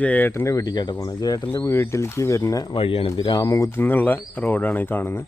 ജയേട്ടന്റെ വീട്ടിലേക്കായിട്ട് പോകുന്നത് ജയേട്ടന്റെ വീട്ടിലേക്ക് വരുന്ന വഴിയാണിത് രാമകുത്തിൽ നിന്നുള്ള റോഡാണ് ഈ കാണുന്നത്.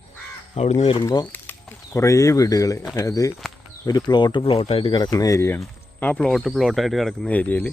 അവിടെ നിന്ന് വരുമ്പോൾ കുറേ വീടുകൾ അതായത് ഒരു പ്ലോട്ട് പ്ലോട്ടായിട്ട് കിടക്കുന്ന ഏരിയയാണ് ആ പ്ലോട്ട് പ്ലോട്ടായിട്ട് കിടക്കുന്ന ഏരിയയിൽ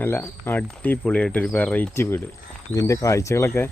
നല്ല അടിപൊളിയായിട്ടൊരു വെറൈറ്റി വീട്. ഇതിന്റെ കാഴ്ചകളൊക്കെ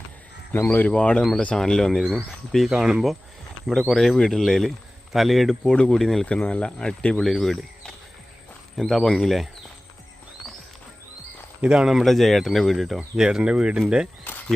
നമ്മൾ ഒരുപാട് നമ്മുടെ ചാനലിൽ വന്നിരുന്നു. ഇപ്പോൾ ഈ കാണുമ്പോൾ ഇവിടെ കുറേ വീടുള്ളതിൽ തലയെടുപ്പോട് കൂടി നിൽക്കുന്ന നല്ല അടിപൊളി ഒരു വീട്. എന്താ ഭംഗിയില്ലേ? ഇതാണ് നമ്മുടെ ജയേട്ടന്റെ വീട് കേട്ടോ ജയേട്ടന്റെ വീടിന്റെ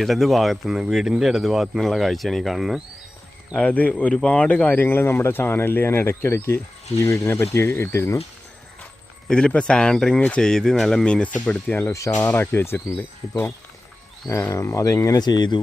ഇടത് ഭാഗത്തുനിന്ന് വീടിന്റെ ഇടത് ഭാഗത്തു നിന്നുള്ള കാഴ്ചയാണ് ഈ കാണുന്നത്. അതായത് ഒരുപാട് കാര്യങ്ങൾ നമ്മുടെ ചാനലിൽ ഞാൻ ഇടയ്ക്കിടയ്ക്ക് ഈ വീടിനെ പറ്റി ഇട്ടിരുന്നു. ഇതിലിപ്പോൾ സാൻഡറിങ് ചെയ്ത് നല്ല മിനുസപ്പെടുത്തി നല്ല ഉഷാറാക്കി വെച്ചിട്ടുണ്ട്. ഇപ്പോൾ അതെങ്ങനെ ചെയ്തു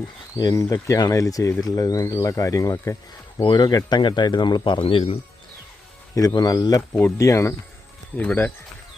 എന്തൊക്കെയാണ് അതിൽ ചെയ്തിട്ടുള്ളത് കാര്യങ്ങളൊക്കെ ഓരോ ഘട്ടം ഘട്ടമായിട്ട് നമ്മൾ പറഞ്ഞിരുന്നു. ഇതിപ്പോൾ നല്ല പൊടിയാണ്. ഇവിടെ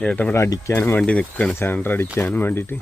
ഏട്ടൻ ഇവിടെ അടിക്കാനും വേണ്ടി നിൽക്കുകയാണ് സാൻഡർ അടിക്കാനും വേണ്ടിയിട്ട്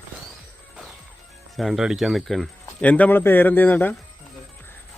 സാൻഡർ അടിക്കാൻ നിൽക്കുകയാണ് എന്താ നമ്മളെ പേരെന്തെയ്യുന്നേട്ടാ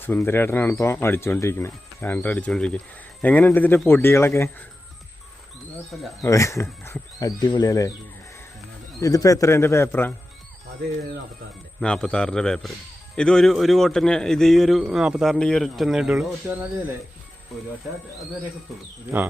സുന്ദരേട്ടനാണ് ഇപ്പോൾ അടിച്ചുകൊണ്ടിരിക്കുന്നത് സാൻഡർ അടിച്ചുകൊണ്ടിരിക്കുന്നത് എങ്ങനെയുണ്ട് ഇതിന്റെ പൊടികളൊക്കെ? അടിപൊളിയല്ലേ? ഇതിപ്പോൾ എത്രേന്റെ പേപ്പറാ അത് നാൽപ്പത്താറിന്റെ പേപ്പർ ഇത് ഒരു ഒരു കോട്ടന് ഇത് ഈ ഒരു നാൽപ്പത്താറിന്റെ ഈ ഒരൊറ്റ നേടുള്ളൂ ആ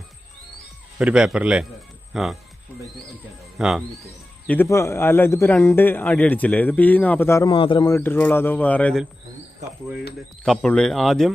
ഒരു പേപ്പർ അല്ലേ? ആ. ആ. ഇതിപ്പോ അല്ല ഇതിപ്പോ രണ്ട് അടി അടിച്ചില്ലേ? ഇതിപ്പോ ഈ നാൽപ്പത്താറ് മാത്രമേ ഇട്ടിട്ടുള്ളൂ അതോ വേറെ ഇതിൽ കപ്പിളി ആദ്യം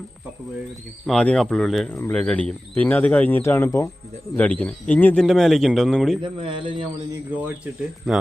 ആദ്യം കപ്പിളി ബ്ലേഡ് അടിക്കും. പിന്നെ അത് കഴിഞ്ഞിട്ടാണ് ഇപ്പോൾ ഇതടിക്കുന്നത് ഇനി ഇതിന്റെ മേലേക്ക് ഉണ്ടോ ഒന്നും കൂടി? ഇത് തന്നെ നമ്മൾ ഗ്രോ അടിച്ചിട്ട് ആ.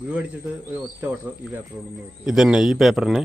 ഗ്രൂ അടിച്ചിട്ട് ഒറ്റ ഓട്ടർ ഈ പേപ്പർ ഇതന്നെ ഈ പേപ്പറിന്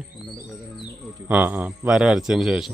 ആ ആ. വര വരച്ചതിന് ശേഷം.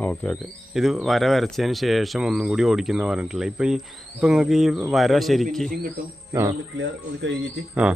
Okay okay. ഇത് വര വരച്ചതിന് ശേഷം ഒന്നും കൂടി ഓടിക്കുന്ന പറഞ്ഞിട്ടില്ല? ഇപ്പം ഈ ഇപ്പം നിങ്ങൾക്ക് ഈ വര ശരിക്ക് ആ.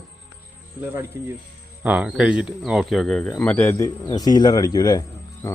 ചെയ്യും. ആ കഴുകിയിട്ട്. Okay okay okay. മറ്റേ ഇത് സീലർ അടിക്കും അല്ലേ? ആ.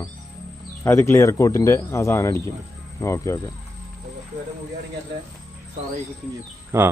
അത് ക്ലിയർ കോട്ടിന്റെ ആ സാധനം അടിക്കും. Okay okay. ആ.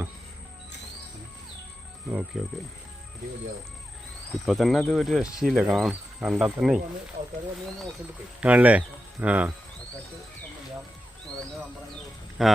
Okay okay. ഇപ്പോൾ തന്നെ അത് ഒരു രക്ഷയില്ല കാണാം. കണ്ടാൽ തന്നെ. ആണല്ലേ? ആ. ആ.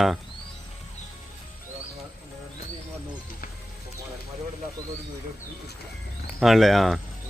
ആണല്ലേ? ആ.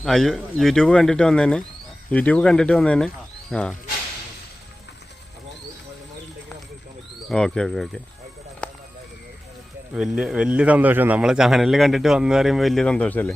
ആ യൂട്യൂബ് കണ്ടിട്ട് വന്നേനെ. യൂട്യൂബ് കണ്ടിട്ട് വന്നേനെ. ആ. Okay okay okay. വലിയ വലിയ സന്തോഷം. നമ്മളെ ചാനലിൽ കണ്ടിട്ട് വന്നു പറയുമ്പോൾ വലിയ സന്തോഷമല്ലേ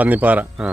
പന്നിപ്പാറ. ആ.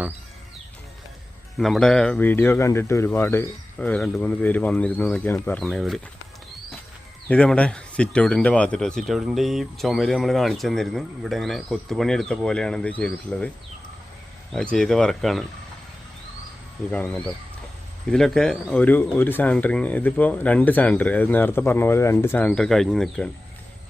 നമ്മുടെ വീഡിയോ കണ്ടിട്ട് ഒരുപാട് രണ്ട് മൂന്ന് പേര് വന്നിരുന്നു എന്നൊക്കെയാണ് പറഞ്ഞത് ഇവർ ഇത് നമ്മുടെ സിറ്റ് ഔട്ടിന്റെ ഭാഗത്തിട്ടോ? സിറ്റ് ഈ ചുമര് നമ്മൾ കാണിച്ചു തന്നിരുന്നു. ഇവിടെ ഇങ്ങനെ കൊത്തുപണി എടുത്ത പോലെയാണ് ഇത് ചെയ്തിട്ടുള്ളത്. അത് ചെയ്ത വർക്കാണ് ഈ കാണുന്നുണ്ടോ ഇതിലൊക്കെ ഒരു ഒരു സാൻഡറിങ് ഇതിപ്പോൾ രണ്ട് സാൻഡർ അത് നേരത്തെ പറഞ്ഞ പോലെ രണ്ട് സാൻഡർ കഴിഞ്ഞ് നിൽക്കുകയാണ്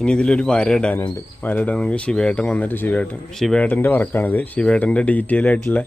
ഇനി ഇതിലൊരു വര ഇടാനുണ്ട് വര ഇടാണെങ്കിൽ ശിവേട്ടൻ വന്നിട്ട് ശിവേട്ടൻ ശിവേട്ടന്റെ വർക്കാണിത്. ശിവേട്ടന്റെ ഡീറ്റെയിൽ ആയിട്ടുള്ള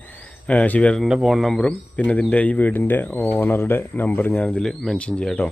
ശിവേട്ടന്റെ ഫോൺ നമ്പറും പിന്നെ ഇതിന്റെ ഈ വീടിന്റെ ഓണറുടെ നമ്പർ ഞാനിതിൽ മെൻഷൻ ചെയ്യാം കേട്ടോ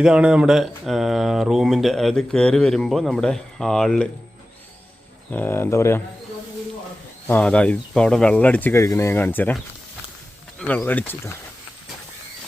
ഇതാണ് നമ്മുടെ റൂമിന്റെ അതായത് കയറി വരുമ്പോൾ നമ്മുടെ ഹാളിൽ എന്താ പറയുക ആ അതാ ഇപ്പോൾ അവിടെ വെള്ളം അടിച്ച് കഴുകണേ ഞാൻ കാണിച്ചു തരാം. വെള്ളം അടിച്ചിട്ടോ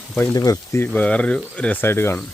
അപ്പോൾ അതിന്റെ വൃത്തി വേറൊരു രസമായിട്ട് കാണും.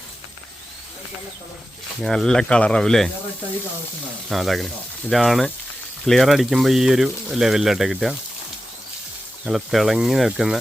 നല്ല കളറാവും അല്ലേ ആ അതാക്കണ ഇതാണ് ക്ലിയർ അടിക്കുമ്പോൾ ഈ ഒരു ലെവലിലാട്ടെ കിട്ടുക. നല്ല തിളങ്ങി നിൽക്കുന്ന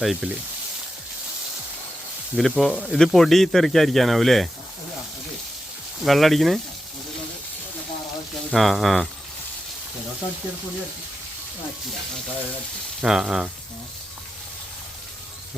ടൈപ്പിൽ ഇതിലിപ്പോൾ ഇത് പൊടി തെറിക്കാതിരിക്കാനാവും അല്ലേ വെള്ളം അടിക്കണേ? ആ ആ. ആ ആ.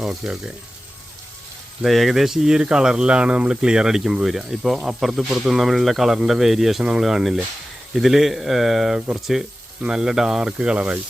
Okay okay. ഏകദേശം ഈ ഒരു കളറിലാണ് നമ്മൾ ക്ലിയർ അടിക്കുമ്പോൾ വരിക. ഇപ്പോൾ അപ്പുറത്തും ഇപ്പുറത്തും തമ്മിലുള്ള കളറിന്റെ വേരിയേഷൻ നമ്മൾ കാണില്ലേ? ഇതിൽ കുറച്ച് നല്ല ഡാർക്ക് കളറായി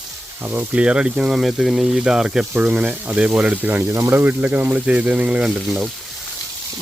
അപ്പോൾ ക്ലിയർ അടിക്കുന്ന സമയത്ത് പിന്നെ ഈ ഡാർക്ക് എപ്പോഴും ഇങ്ങനെ അതേപോലെ എടുത്ത് കാണിക്കും. നമ്മുടെ വീട്ടിലൊക്കെ നമ്മൾ ചെയ്തത് നിങ്ങൾ കണ്ടിട്ടുണ്ടാവും.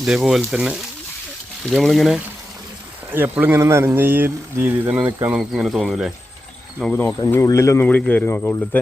ഇതേപോലെ തന്നെ ഇത് നമ്മളിങ്ങനെ എപ്പോഴും ഇങ്ങനെ നനഞ്ഞ ഈ രീതിയിൽ തന്നെ നിൽക്കാൻ നമുക്കിങ്ങനെ തോന്നൂലേ? നമുക്ക് നോക്കാം. ഇനി ഉള്ളിലൊന്നും കൂടി കയറി നോക്കാം. ഉള്ളിലത്തെ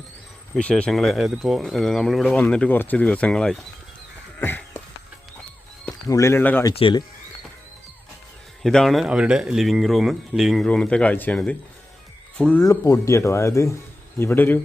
വിശേഷങ്ങൾ അതായത് ഇപ്പോൾ നമ്മളിവിടെ വന്നിട്ട് കുറച്ച് ദിവസങ്ങളായി. ഉള്ളിലുള്ള കാഴ്ചയിൽ ഇതാണ് അവരുടെ ലിവിങ് റൂം. ലിവിങ് റൂമിലത്തെ കാഴ്ചയാണിത്. ഫുള്ള് പൊടി കേട്ടോ അതായത് ഇവിടെ ഒരു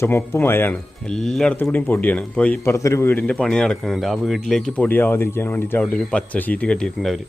ചുമപ്പ് മഴയാണ് എല്ലായിടത്തും കൂടിയും പൊടിയാണ്. ഇപ്പോൾ ഇപ്പുറത്തൊരു വീടിന്റെ പണി നടക്കുന്നുണ്ട്. ആ വീട്ടിലേക്ക് പൊടിയാവാതിരിക്കാൻ വേണ്ടിയിട്ട് അവിടെ ഒരു പച്ച ഷീറ്റ് കെട്ടിയിട്ടുണ്ട് അവർ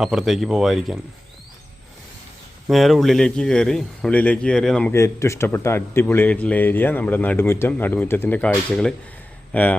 അപ്പുറത്തേക്ക് പോകാതിരിക്കാൻ നേരെ ഉള്ളിലേക്ക് കയറി. ഉള്ളിലേക്ക് കയറിയാൽ നമുക്ക് ഏറ്റവും ഇഷ്ടപ്പെട്ട അടിപൊളിയായിട്ടുള്ള ഏരിയ നമ്മുടെ നടുമുറ്റം. നടുമുറ്റത്തിന്റെ കാഴ്ചകൾ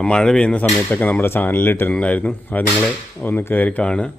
മഴ പെയ്യുന്ന സമയത്തൊക്കെ നമ്മുടെ ചാനലിൽ ഇട്ടിട്ടുണ്ടായിരുന്നു. അത് നിങ്ങൾ ഒന്ന് കയറി കാണുക.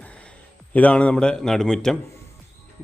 ഇതാണ് നമ്മുടെ നടുമുറ്റം.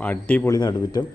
അടിപൊളി നടുമുറ്റം.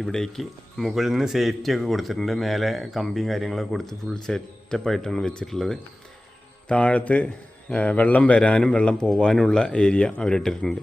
ഇവിടേക്ക് മുകളിൽ നിന്ന് സേഫ്റ്റി ഒക്കെ കൊടുത്തിട്ടുണ്ട്. മേലെ കമ്പിയും കാര്യങ്ങളൊക്കെ കൊടുത്ത് ഫുൾ സെറ്റപ്പ് ആയിട്ടാണ് വെച്ചിട്ടുള്ളത്. താഴത്ത് വെള്ളം വരാനും വെള്ളം പോകാനുമുള്ള ഏരിയ അവരിട്ടിട്ടുണ്ട്.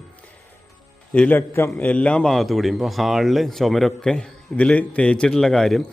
ഇതിലൊക്കെ എല്ലാ ഭാഗത്തു കൂടിയും ഇപ്പോൾ ഹാളിൽ ചുമരൊക്കെ ഇതിൽ തേച്ചിട്ടുള്ള കാര്യം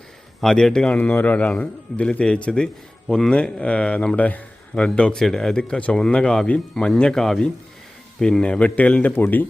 ആദ്യമായിട്ട് കാണുന്നവരോടാണ് ഇതിൽ തേച്ചത്. ഒന്ന് നമ്മുടെ റെഡ് ഓക്സൈഡ് അതായത് ചുവന്ന കാവിയും മഞ്ഞ കാവിയും പിന്നെ വെട്ടുകലിന്റെ പൊടി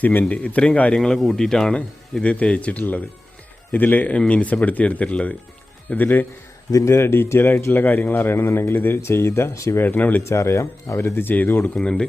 സിമെന്റ് ഇത്രയും കാര്യങ്ങൾ കൂട്ടിയിട്ടാണ് ഇത് തേച്ചിട്ടുള്ളത്. ഇതിൽ മിനുസപ്പെടുത്തി എടുത്തിട്ടുള്ളത് ഇതിൽ ഇതിന്റെ ഡീറ്റെയിൽ ആയിട്ടുള്ള കാര്യങ്ങൾ അറിയണമെന്നുണ്ടെങ്കിൽ ഇത് ചെയ്ത ശിവേട്ടനെ വിളിച്ചറിയാം. അവരിത് ചെയ്തു കൊടുക്കുന്നുണ്ട്.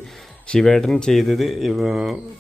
ശിവേട്ടൻ ചെയ്തത്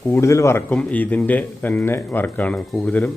കൂടുതൽ വർക്കും ഇതിന്റെ തന്നെ വർക്കാണ്. കൂടുതലും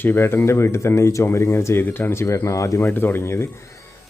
ശിവേട്ടന്റെ വീട്ടിൽ തന്നെ ഈ ചുമരിങ്ങനെ ചെയ്തിട്ടാണ് ശിവേട്ടൻ ആദ്യമായിട്ട് തുടങ്ങിയത്.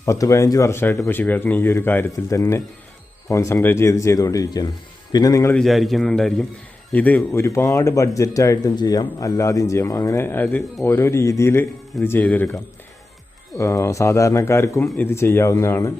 പത്ത് പതിനഞ്ച് വർഷമായിട്ട് ഇപ്പോൾ ശിവേട്ടൻ ഈ ഒരു കാര്യത്തിൽ തന്നെ കോൺസെൻട്രേറ്റ് ചെയ്ത് ചെയ്തുകൊണ്ടിരിക്കുകയാണ്. പിന്നെ നിങ്ങൾ വിചാരിക്കുന്നുണ്ടായിരിക്കും ഇത് ഒരുപാട് ബഡ്ജറ്റായിട്ടും ചെയ്യാം അല്ലാതെയും ചെയ്യാം. അങ്ങനെ അതായത് ഓരോ രീതിയിൽ ഇത് ചെയ്തെടുക്കാം. സാധാരണക്കാർക്കും ഇത് ചെയ്യാവുന്നതാണ്.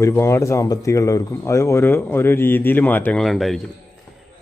ഒരുപാട് സാമ്പത്തികമുള്ളവർക്കും അത് ഓരോ ഓരോ രീതിയിൽ മാറ്റങ്ങളുണ്ടായിരിക്കും.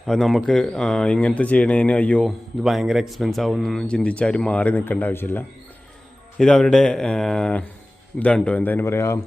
അത് നമുക്ക് ഇങ്ങനത്തെ ചെയ്യണതിന് അയ്യോ ഇത് ഭയങ്കര എക്സ്പെൻസ് ആവുമെന്നൊന്നും ചിന്തിച്ചാരും മാറി നിൽക്കേണ്ട ആവശ്യമില്ല. ഇത് അവരുടെ ഇതാണ് കേട്ടോ എന്തായാലും പറയുക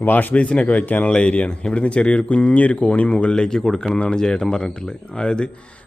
വാഷ് ബേസിനൊക്കെ വെക്കാനുള്ള ഏരിയയാണ് ഇവിടുന്ന് ചെറിയൊരു കുഞ്ഞൊരു കോണി മുകളിലേക്ക് കൊടുക്കണം എന്നാണ് ജേട്ടൻ പറഞ്ഞിട്ടുള്ളത്. അതായത്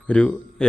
ഒരു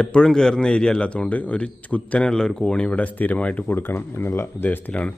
എപ്പോഴും കയറുന്ന ഏരിയ അല്ലാത്തതുകൊണ്ട് ഒരു കുത്തനെയുള്ള ഒരു കോണി ഇവിടെ സ്ഥിരമായിട്ട് കൊടുക്കണം എന്നുള്ള ഉദ്ദേശത്തിലാണ്.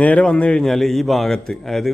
നേരെ വന്നു കഴിഞ്ഞാൽ ഈ ഭാഗത്ത് അതായത്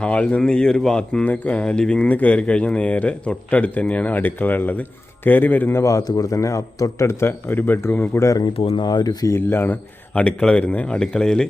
ഹാളിൽ നിന്ന് ഈ ഒരു ഭാഗത്തു നിന്ന് ലിവിങ്ങിൽ നിന്ന് കയറി കഴിഞ്ഞാൽ നേരെ തൊട്ടടുത്ത് തന്നെയാണ് അടുക്കള ഉള്ളത്. കയറി വരുന്ന ഭാഗത്ത് കൂടെ തന്നെ തൊട്ടടുത്ത ഒരു ബെഡ്റൂമിൽ കൂടെ ഇറങ്ങി പോകുന്ന ആ ഒരു ഫീലിലാണ് അടുക്കള വരുന്നത്. അടുക്കളയിൽ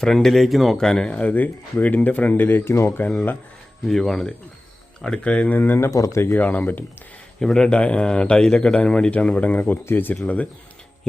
ഫ്രണ്ടിലേക്ക് നോക്കാൻ അതായത് വീടിന്റെ ഫ്രണ്ടിലേക്ക് നോക്കാനുള്ള വ്യൂ ആണിത് അടുക്കളയിൽ നിന്ന് തന്നെ പുറത്തേക്ക് കാണാൻ പറ്റും. ഇവിടെ ടൈലൊക്കെ ഇടാൻ വേണ്ടിയിട്ടാണ് ഇവിടെ ഇങ്ങനെ കൊത്തി വെച്ചിട്ടുള്ളത്.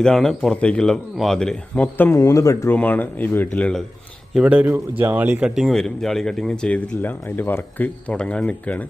ഇതാണ് പുറത്തേക്കുള്ള വാതിൽ മൊത്തം മൂന്ന് ബെഡ്റൂമാണ് ഈ വീട്ടിലുള്ളത്. ഇവിടെ ഒരു ജാളി കട്ടിങ് വരും. ജാളി കട്ടിങ് ചെയ്തിട്ടില്ല. അതിന്റെ വർക്ക് തുടങ്ങാൻ നിൽക്കുകയാണ്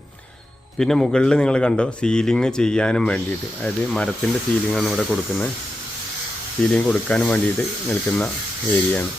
പിന്നെ മുകളിൽ നിങ്ങൾ കണ്ടോ സീലിംഗ് ചെയ്യാനും വേണ്ടിയിട്ട്. അതായത് മരത്തിന്റെ സീലിംഗാണ് ഇവിടെ കൊടുക്കുന്നത്. സീലിംഗ് കൊടുക്കാനും വേണ്ടിയിട്ട് നിൽക്കുന്ന ഏരിയയാണ്.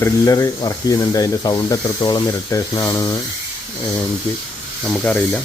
ഡ്രില്ലർ വർക്ക് ചെയ്യുന്നുണ്ട്. അതിന്റെ സൗണ്ട് എത്രത്തോളം ഇറിറ്റേഷനാണെന്ന് എനിക്ക് നമുക്കറിയില്ല.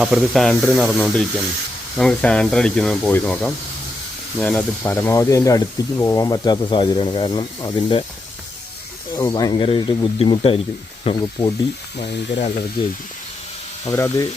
അപ്പുറത്ത് സാൻഡർ നടന്നുകൊണ്ടിരിക്കുകയാണ്. നമുക്ക് സാൻഡർ അടിക്കുന്നത് പോയി നോക്കാം. ഞാനത് പരമാവധി അതിന്റെ അടുത്തേക്ക് പോകാൻ പറ്റാത്ത സാഹചര്യമാണ്. കാരണം അതിന്റെ ഭയങ്കരമായിട്ട് ബുദ്ധിമുട്ടായിരിക്കും. നമുക്ക് പൊടി ഭയങ്കര അലർജി ആയിരിക്കും. അവരത്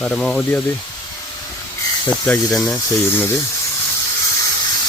പരമാവധി അത് സെറ്റാക്കി തന്നെ ചെയ്യുന്നത്.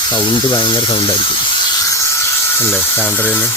സൗണ്ട് ഭയങ്കര സൗണ്ടായിരിക്കും അല്ലേ സാൻഡറിൽ നിന്ന്?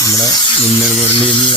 നമ്മുടെ മിന്നൽ മുരളിയിലുള്ള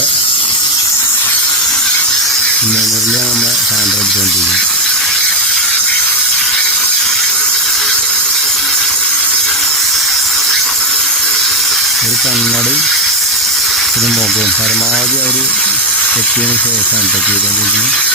മിന്നൽ മുരളിയാണ് നമ്മളെ സാൻഡർ അടിച്ചുകൊണ്ടിരിക്കുന്നത് ഒരു കണ്ണടയും ഒരു മുഖവും പരമാവധി അവർ എത്തിയതിന് ശേഷമാണ് ചെയ്തുകൊണ്ടിരിക്കുന്നത്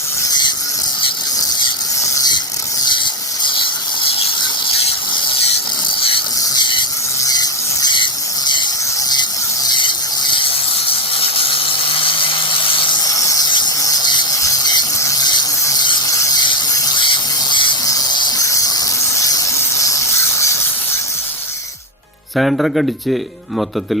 സാൻഡറൊക്കെ അടിച്ച് മൊത്തത്തിൽ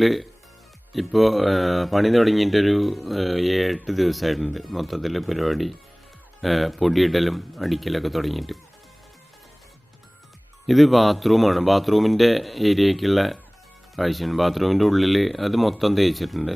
ഇപ്പോൾ പണി തുടങ്ങിയിട്ടൊരു എട്ട് ദിവസമായിട്ടുണ്ട് മൊത്തത്തിൽ പരിപാടി പൊടിയിടലും അടിക്കലൊക്കെ തുടങ്ങിയിട്ട്. ഇത് ബാത്റൂമാണ്. ബാത്റൂമിന്റെ ഏരിയയ്ക്കുള്ള കാഴ്ചയാണ് ബാത്റൂമിന്റെ ഉള്ളിൽ അത് മൊത്തം തേച്ചിട്ടുണ്ട്.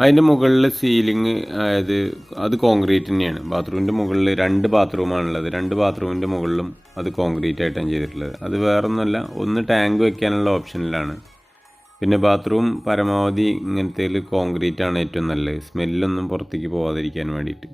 അതിന്റെ മുകളിൽ സീലിംഗ് അതായത് അത് കോൺക്രീറ്റ് തന്നെയാണ്. ബാത്റൂമിന്റെ മുകളിൽ രണ്ട് ബാത്റൂമാണുള്ളത്. രണ്ട് ബാത്റൂമിന്റെ മുകളിലും അത് കോൺക്രീറ്റ് ആയിട്ടാണ് ചെയ്തിട്ടുള്ളത്. അത് വേറൊന്നുമല്ല ഒന്ന് ടാങ്ക് വെക്കാനുള്ള ഓപ്ഷനിലാണ്. പിന്നെ ബാത്റൂം പരമാവധി ഇങ്ങനത്തെ കോൺക്രീറ്റ് ആണ് ഏറ്റവും നല്ലത്. സ്മെല്ലൊന്നും പുറത്തേക്ക് പോകാതിരിക്കാൻ വേണ്ടിയിട്ട്.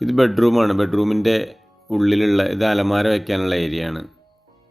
ഇത് ബെഡ്റൂമാണ് ബെഡ്റൂമിന്റെ ഉള്ളിലുള്ള ഇത് അലമാര വയ്ക്കാനുള്ള ഏരിയ ആണ്.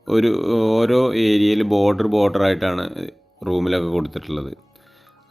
ഒരു ഓരോ ഏരിയയിൽ ബോർഡർ ബോർഡർ ആയിട്ടാണ് റൂമിലൊക്കെ കൊടുത്തിട്ടുള്ളത്.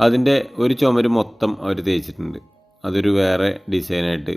അതിന്റെ ഒരു ചുമര് മൊത്തം അവർ തേച്ചിട്ടുണ്ട്. അതൊരു വേറെ ഡിസൈനായിട്ട്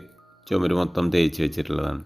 ചുമര് മൊത്തം തേച്ച് വെച്ചിട്ടുള്ളതാണ്.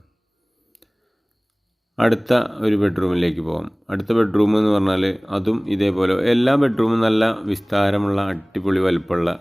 അടുത്ത ഒരു ബെഡ്റൂമിലേക്ക് പോകാം അടുത്ത ബെഡ്റൂം എന്ന് പറഞ്ഞാൽ അതും ഇതേപോലെ എല്ലാ ബെഡ്റൂമും നല്ല വിസ്താരമുള്ള അടിപൊളി വലുപ്പമുള്ള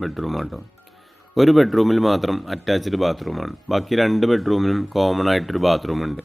ബെഡ്റൂമാണ് ഒരു ബെഡ്റൂമിൽ മാത്രം അറ്റാച്ച്ഡ് ബാത്റൂമാണ് ബാക്കി രണ്ട് ബെഡ്റൂമിനും കോമൺ ആയിട്ടൊരു ബാത്റൂമുണ്ട്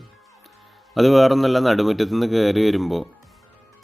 അത് വേറൊന്നല്ല നടുമുറ്റത്ത് നിന്ന് കയറി വരുമ്പോൾ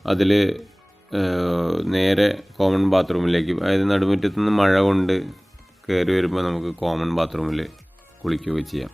അതിൽ നേരെ കോമൺ ബാത്റൂമിലേക്ക് അതായത് നടുമുറ്റത്ത് നിന്ന് മഴ കൊണ്ട് കയറി വരുമ്പോൾ നമുക്ക് കോമൺ ബാത്റൂമിൽ കുളിക്കുകയോ ചെയ്യാം.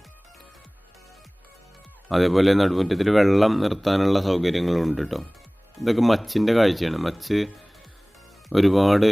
അതേപോലെ നടുമുറ്റത്തിൽ വെള്ളം നിർത്താനുള്ള സൗകര്യങ്ങളുണ്ട് കേട്ടോ ഇതൊക്കെ മച്ചിന്റെ കാഴ്ചയാണ്. മച്ച് ഒരുപാട്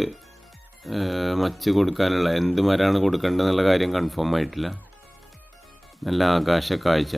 മച്ച് കൊടുക്കാനുള്ള എന്ത് മരമാണ് കൊടുക്കേണ്ടതെന്നുള്ള കാര്യം കൺഫേം ആയിട്ടില്ല. നല്ല ആകാശ കാഴ്ച.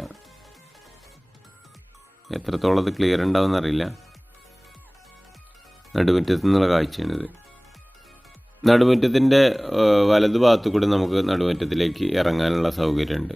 എത്രത്തോളം അത് ക്ലിയർ ഉണ്ടാവും അറിയില്ല നടുമുറ്റത്തു നിന്നുള്ള കാഴ്ചയാണിത് നടുമുറ്റത്തിന്റെ വലതു ഭാഗത്തു കൂടെ നമുക്ക് നടുമുറ്റത്തിലേക്ക് ഇറങ്ങാനുള്ള സൗകര്യമുണ്ട്.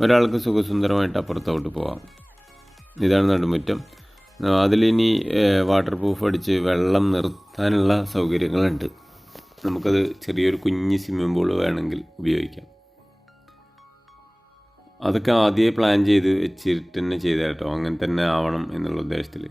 ഒരാൾക്ക് സുഖസുന്ദരമായിട്ട് അപ്പുറത്തോട്ട് പോവാം. ഇതാണ് നടുമുറ്റം. അതിലിനി വാട്ടർ പ്രൂഫ് അടിച്ച് വെള്ളം നിർത്താനുള്ള സൗകര്യങ്ങളുണ്ട്. നമുക്കത് ചെറിയൊരു കുഞ്ഞ് സ്വിമ്മിംഗ് പൂൾ വേണമെങ്കിൽ ഉപയോഗിക്കാം. അതൊക്കെ ആദ്യമേ പ്ലാൻ ചെയ്ത് വെച്ചിട്ട് തന്നെ ചെയ്ത കേട്ടോ അങ്ങനെ തന്നെ ആവണം എന്നുള്ള ഉദ്ദേശത്തിൽ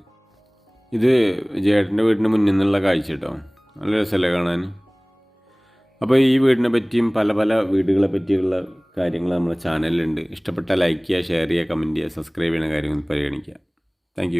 ഇത് ജേട്ടന്റെ വീടിന്റെ മുന്നിൽ നിന്നുള്ള കാഴ്ച കേട്ടോ. നല്ല രസമല്ലേ കാണാൻ. അപ്പോൾ ഈ വീടിനെ പറ്റിയും പല പല വീടുകളെ പറ്റിയുള്ള കാര്യങ്ങൾ നമ്മുടെ ചാനലിലുണ്ട്. ഇഷ്ടപ്പെട്ട ലൈക്ക് ചെയ്യുക ഷെയർ ചെയ്യുക കമന്റ് ചെയ്യുക സബ്സ്ക്രൈബ് ചെയ്യുന്ന കാര്യങ്ങൾ പരിഗണിക്കുക. താങ്ക്